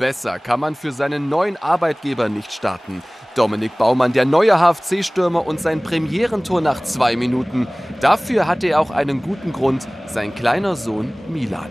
Besser kann man für seinen neuen Arbeitgeber nicht starten. Dominik Baumann, der neue HFC-Stürmer und sein Premierentor nach zwei Minuten. Dafür hatte er auch einen guten Grund, sein kleiner Sohn Milan.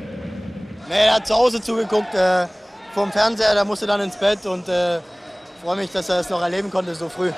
Nee, er hat zu Hause zugeguckt äh, vom Fernseher, da musste dann ins Bett und äh, freue mich, dass er es noch erleben konnte so früh.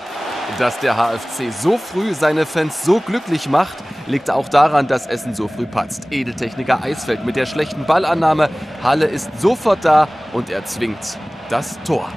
Dass der HFC so früh seine Fans so glücklich macht, liegt auch daran, dass Essen so früh patzt. Edeltechniker Eisfeld mit der schlechten Ballannahme. Halle ist sofort da und erzwingt das Tor.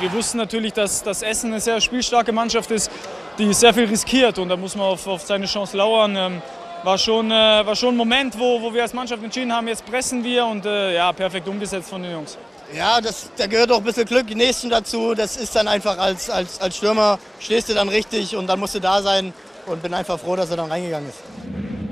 Wir wussten natürlich, dass, dass Essen eine sehr spielstarke Mannschaft ist, die sehr viel riskiert und da muss man auf, auf seine Chance lauern. Ähm, war schon, äh, war schon ein Moment, wo, wo wir als Mannschaft entschieden haben, jetzt pressen wir und äh, ja, perfekt umgesetzt von den Jungs. Ja, das, da gehört auch ein bisschen Glück, die Nächsten dazu. Das ist dann einfach als, als, als Stürmer, stehst du dann richtig und dann musst du da sein und bin einfach froh, dass er dann reingegangen ist.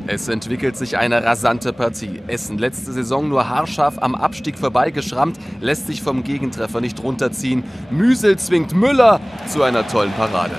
Es entwickelt sich eine rasante Partie. Essen letzte Saison nur haarscharf am Abstieg vorbeigeschrammt, lässt sich vom Gegentreffer nicht runterziehen. Müsel zwingt Müller zu einer tollen Parade.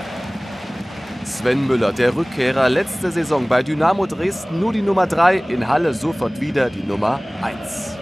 Sven Müller, der Rückkehrer, letzte Saison bei Dynamo Dresden nur die Nummer 3, in Halle sofort wieder die Nummer 1.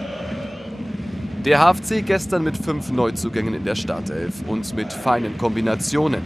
Der HFC gestern mit fünf Neuzugängen in der Startelf und mit feinen Kombinationen.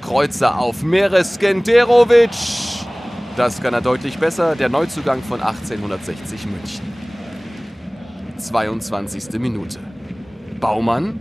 Kreuzer auf Meres Genderovic. Das kann er deutlich besser, der Neuzugang von 1860 München. 22. Minute. Baumann,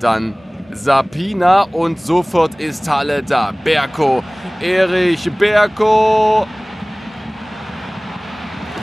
dann Sapina und sofort ist Halle da. Berko, Erich Berko.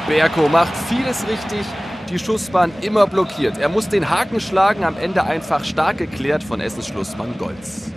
Berko macht vieles richtig, die Schussbahn immer blockiert. Er muss den Haken schlagen, am Ende einfach stark geklärt von Essens Schlussmann Golz.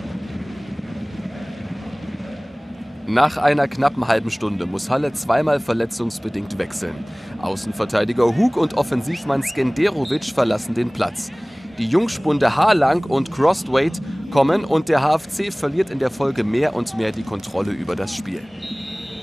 Nach einer knappen halben Stunde muss Halle zweimal verletzungsbedingt wechseln. Außenverteidiger Hug und Offensivmann Skenderovic verlassen den Platz. Die Jungspunde Haarlang und Crossweight kommen und der HFC verliert in der Folge mehr und mehr die Kontrolle über das Spiel.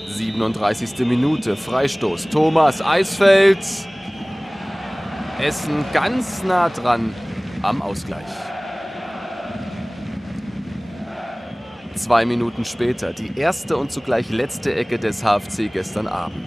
37. Minute, Freistoß. Thomas Eisfeld Essen ganz nah dran am Ausgleich. Zwei Minuten später die erste und zugleich letzte Ecke des HFC gestern Abend.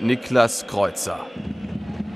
Niklas Kreuzer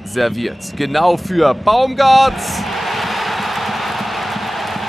serviert genau für Baumgart.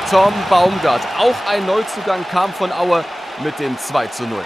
Tom Baumgart, auch ein Neuzugang, kam von Aue mit dem 2 zu 0.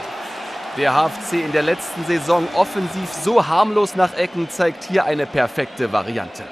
Der HFC in der letzten Saison offensiv so harmlos nach Ecken zeigt hier eine perfekte Variante.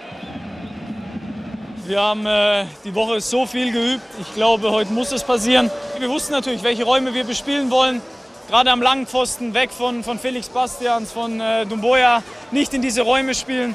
Wir haben äh, die Woche so viel geübt. Ich glaube, heute muss es passieren. Wir wussten natürlich, welche Räume wir bespielen wollen. Gerade am langen Pfosten, weg von, von Felix Bastians, von äh, Dumboya, nicht in diese Räume spielen.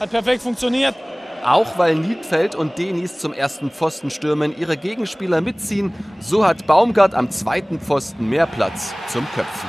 Hat perfekt funktioniert. Auch weil Niedfeld und Denis zum ersten Pfosten stürmen, ihre Gegenspieler mitziehen, so hat Baumgart am zweiten Pfosten mehr Platz zum Köpfen.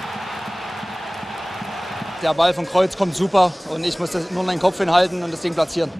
Der Ball von Kreuz kommt super und ich muss das nur meinen Kopf hinhalten und das Ding platzieren.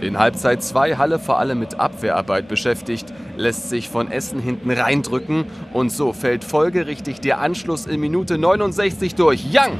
In Halbzeit 2 Halle vor allem mit Abwehrarbeit beschäftigt, lässt sich von Essen hinten reindrücken und so fällt folgerichtig der Anschluss in Minute 69 durch. Young!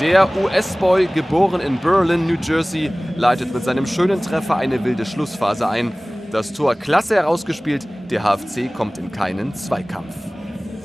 Der US-Boy, geboren in Berlin, New Jersey, leitet mit seinem schönen Treffer eine wilde Schlussphase ein. Das Tor klasse herausgespielt, der HFC kommt in keinen Zweikampf.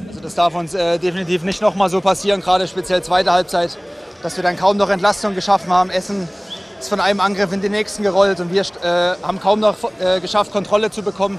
Also das darf uns äh, definitiv nicht nochmal so passieren, gerade speziell zweite Halbzeit, dass wir dann kaum noch Entlastung geschaffen haben. Essen ist von einem Angriff in den nächsten gerollt und wir äh, haben kaum noch äh, geschafft, Kontrolle zu bekommen.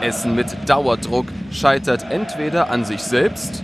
Essen mit Dauerdruck scheitert entweder an sich selbst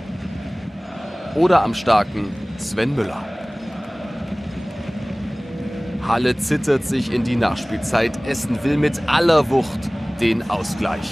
oder am starken Sven Müller. Halle zittert sich in die Nachspielzeit. Essen will mit aller Wucht den Ausgleich.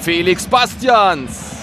Felix Bastians,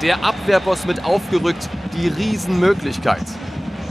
der Abwehrboss mit aufgerückt, die Riesenmöglichkeit.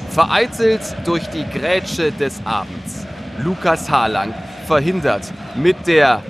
Vereitelt durch die Grätsche des Abends. Lukas Harlang verhindert mit der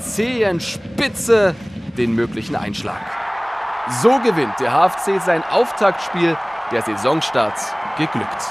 zähen Spitze den möglichen Einschlag. So gewinnt der HFC sein Auftaktspiel. Der Saisonstart geglückt.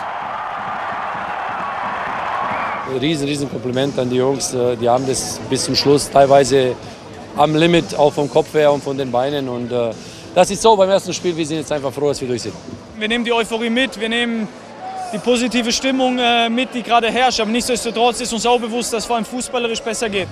Riesen, riesen Kompliment an die Jungs. Äh, die haben das bis zum Schluss teilweise am Limit, auch vom Kopf her und von den Beinen. Und äh, das ist so beim ersten Spiel. Wir sind jetzt einfach froh, dass wir durch sind. Wir nehmen die Euphorie mit, wir nehmen die positive Stimmung äh, mit, die gerade herrscht. Aber nichtsdestotrotz ist uns auch bewusst, dass es vor allem fußballerisch besser geht.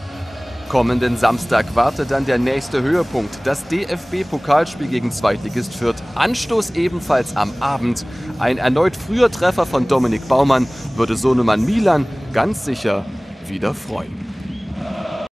Kommenden Samstag wartet dann der nächste Höhepunkt, das DFB-Pokalspiel gegen Zweitligist Fürth. Anstoß ebenfalls am Abend. Ein erneut früher Treffer von Dominik Baumann würde Sohnemann Milan ganz sicher wieder freuen.